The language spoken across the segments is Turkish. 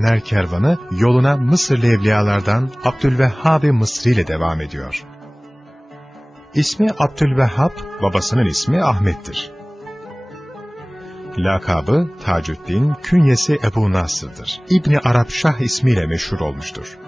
gidenler kervanı yoluna Mısırlı evliyalardan Abdülvehhab-ı Mısri ile devam ediyor. İsmi Abdülvehhab, babasının ismi Ahmet'tir. Lakabı Tacuddin, künyesi Ebu Nasır'dır. İbni Arap Şah ismiyle meşhur olmuştur.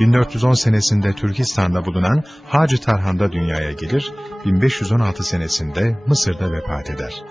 1410 senesinde Türkistan'da bulunan Hacı Tarhan'da dünyaya gelir, 1516 senesinde Mısır'da vefat eder.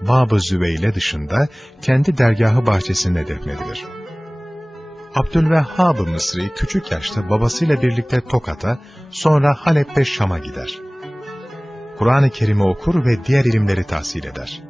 Bab-ı Züveyle dışında kendi dergahı bahçesinde defnedilir. Abdülvehhab-ı Mısri küçük yaşta babasıyla birlikte Tokat'a, sonra Halep ve Şam'a gider. Kur'an-ı Kerim'i okur ve diğer ilimleri tahsil eder.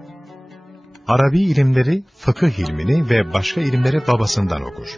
Arabi ilimleri, fıkıh ilmini ve başka ilimleri babasından okur.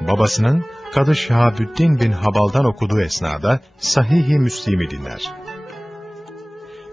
Babasının Kadı Şahabüddin bin Habal'dan okuduğu esnada Sahih-i Müslim'i dinler.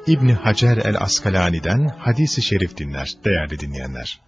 İbni Hacer el-Askalani'den hadisi şerif dinler değerli dinleyenler.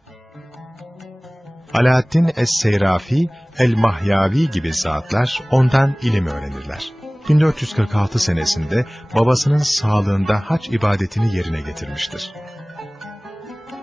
Alaaddin Es-Seyrafi, El-Mahyavi gibi zatlar ondan ilim öğrenirler. 1446 senesinde babasının sağlığında hac ibadetini yerine getirmiştir.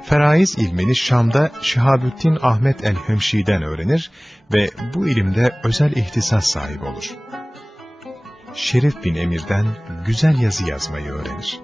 Feraiz ilmini Şam'da Şihabüddin Ahmet el-Hemşi'den öğrenir ve bu ilimde özel ihtisas sahibi olur. Şerif bin Emir'den güzel yazı yazmayı öğrenir.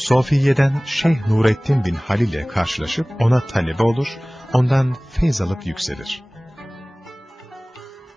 Sofiye'den Şeyh Nurettin bin Halil ile karşılaşıp ona talebe olur, ondan feyz alıp yükselir.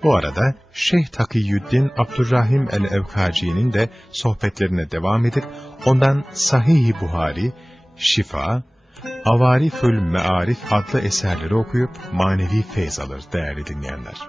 Bu arada Şeyh Takiyüddin Abdurrahim el-Evkaci'nin de sohbetlerine devam edip ondan Sahih-i Buhari, Şifa, Avarifül Mearif adlı eserleri okuyup manevi feyz alır değerli dinleyenler.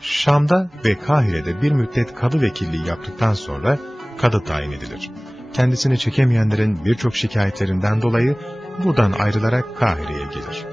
Şam'da ve Kahire'de bir müddet kadı vekilliği yaptıktan sonra kadı tayin edilir. Kendisini çekemeyenlerin birçok şikayetlerinden dolayı buradan ayrılarak Kahire'ye gelir.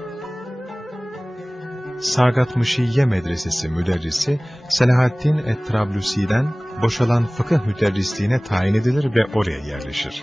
Sagat Mışiye Medresesi müderrisi Selahaddin et-Trablusi'den boşalan fıkıh müderrisliğine tayin edilir ve oraya yerleşir.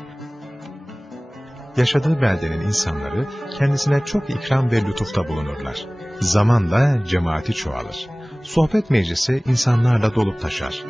Yaşadığı beldenin insanları kendisine çok ikram ve lütufta bulunurlar. Zamanla cemaati çoğalır. Sohbet meclisi insanlarla dolup taşar.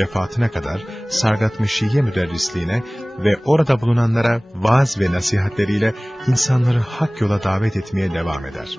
Vefatına kadar Sargat Mışiye müderrisliğine ve orada bulunanlara vaaz ve nasihatleriyle insanları hak yola davet etmeye devam eder.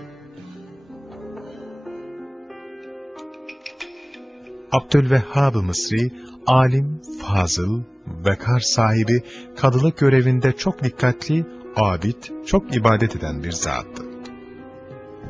Abdülvehhab-ı Mısri, alim, fazıl, vekar sahibi, kadılık görevinde çok dikkatli, abid, çok ibadet eden bir zattı.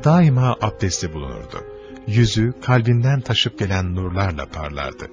Daima abdestli bulunurdu. Yüzü kalbinden taşıp gelen nurlarla parlardı.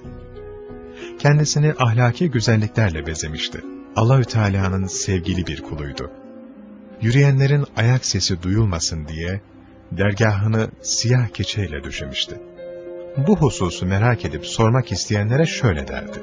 Kendisini ahlaki güzelliklerle bezemişti. Allahü Teala'nın sevgili bir kuluydu. Yürüyenlerin ayak sesi duyulmasın diye dergahını siyah keçeyle döşemişti. Bu hususu merak edip sormak isteyenlere şöyle derdi.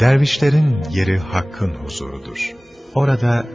Dervişlerin yeri hakkın huzurudur. Orada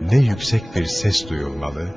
ne yüksek bir ses duyulmalı,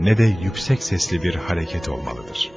ne de yüksek sesli bir hareket olmalıdır.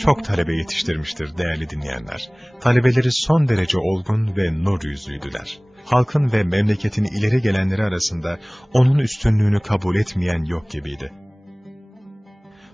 Çok talebe yetiştirmiştir değerli dinleyenler. Talebeleri son derece olgun ve nur yüzlüydüler. Halkın ve memleketin ileri gelenleri arasında onun üstünlüğünü kabul etmeyen yok gibiydi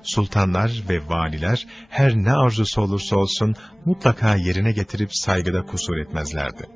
sultanlar ve valiler her ne arzusu olursa olsun mutlaka yerine getirip saygıda kusur etmezlerdi.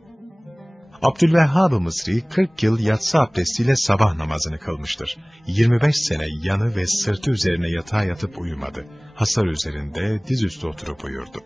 Abdülvehhab-ı Mısri 40 yıl yatsı abdestiyle sabah namazını kılmıştır. 25 sene yanı ve sırtı üzerine yatağa yatıp uyumadı. Hasar üzerinde dizüstü oturup uyurdu.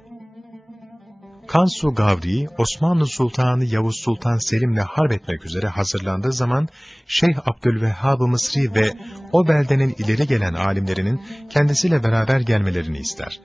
Kansu Gavri, Osmanlı Sultanı Yavuz Sultan Selim'le harp etmek üzere hazırlandığı zaman Şeyh Abdülvehhab-ı Mısri ve o beldenin ileri gelen alimlerinin kendisiyle beraber gelmelerini ister.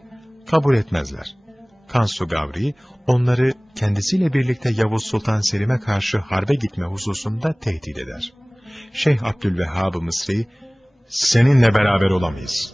Kabul etmezler. Kansu Gavri, onları kendisiyle birlikte Yavuz Sultan Selim'e karşı harbe gitme hususunda tehdit eder. Şeyh Abdülvehhab-ı Mısri, seninle beraber olamayız.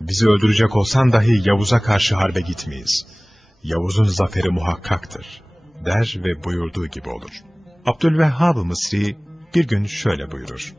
Bizi öldürecek olsan dahi Yavuz'a karşı harbe gitmeyiz.'' Yavuz'un zaferi muhakkaktır, der ve buyurduğu gibi olur. Abdülvehhab-ı Mısri bir gün şöyle buyurur.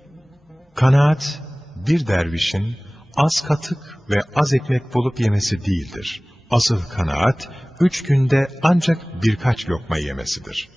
Kanaat, bir dervişin az katık ve az ekmek bulup yemesi değildir. Asıl kanaat, üç günde ancak birkaç lokma yemesidir.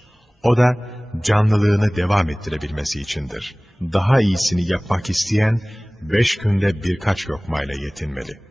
O da canlılığını devam ettirebilmesi içindir. Daha iyisini yapmak isteyen, beş günde birkaç lokmayla yetinmeli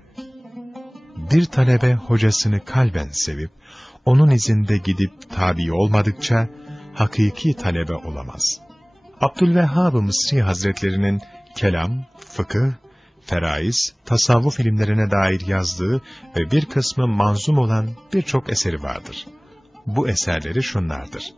bir talebe hocasını kalben sevip, onun izinde gidip tabi olmadıkça, hakiki talebe olamaz. Abdülvehhab-ı Mısri Hazretlerinin kelam, fıkıh, feraiz, tasavvuf ilimlerine dair yazdığı ve bir kısmı manzum olan birçok eseri vardır. Bu eserleri şunlardır.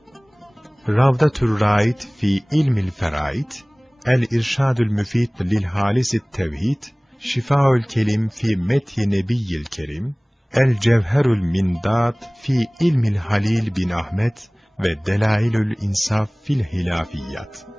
Ravdatür Rait fi ilmil feraid, El İrşadül Müfid lil Halisit Tevhid, Şifaül Kelim fi Methi Nebiyyil Kerim, El Cevherül Mindat fi ilmil Halil bin Ahmet ve Delailül İnsaf fil Hilafiyat.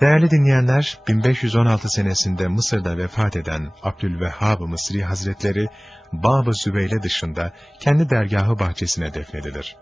Değerli dinleyenler, 1516 senesinde Mısır'da vefat eden Abdülvehhab-ı Mısri Hazretleri, Bab-ı Zübeyle dışında kendi dergahı bahçesine defnedilir.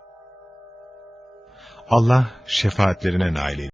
Allah şefaatlerine nail.